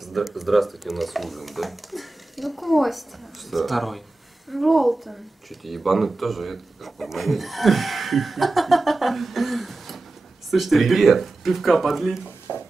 Здра- Здравствуйте, у нас ужин, да? Ну, Костя. Что? Второй. Ролтон. Чуть ебануть тоже это как нормально. Слышите, Привет! пив- пивка подлить.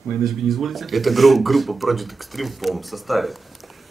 Вы иначе не изволите? Это гру- группа Project Extreme в полном составе.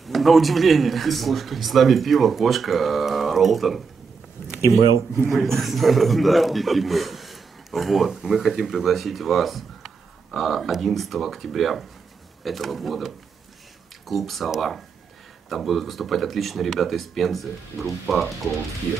На удивление. И с кошкой. С нами пиво, кошка, э, Ролтон. И Мел. Да, и, и мы. Вот, мы хотим пригласить вас а, 11 октября этого года. Клуб «Сова». Там будут выступать отличные ребята из Пензы, группа Cold Fear.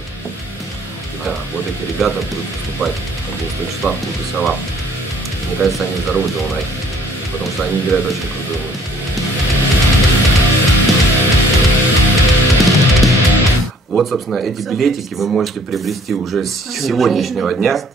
Итак, вот эти ребята будут выступать 11 числа в клубе «Сова». Мне кажется, они заслуживают лайк, потому что они играют очень крутую музыку. Вот, собственно, эти билетики вы можете приобрести уже с сегодняшнего дня.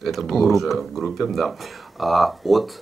Это было уже в группе, да. А от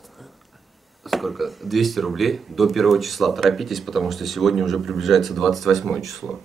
сколько? 200 рублей до первого числа. Торопитесь, потому что сегодня уже приближается 28 число.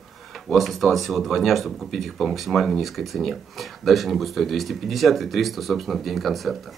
У вас осталось всего два дня, чтобы купить их по максимально низкой цене. Дальше они будут стоить 250 и 300, собственно, в день концерта.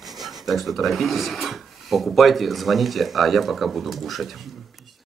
Так что торопитесь, покупайте, звоните, а я пока буду кушать.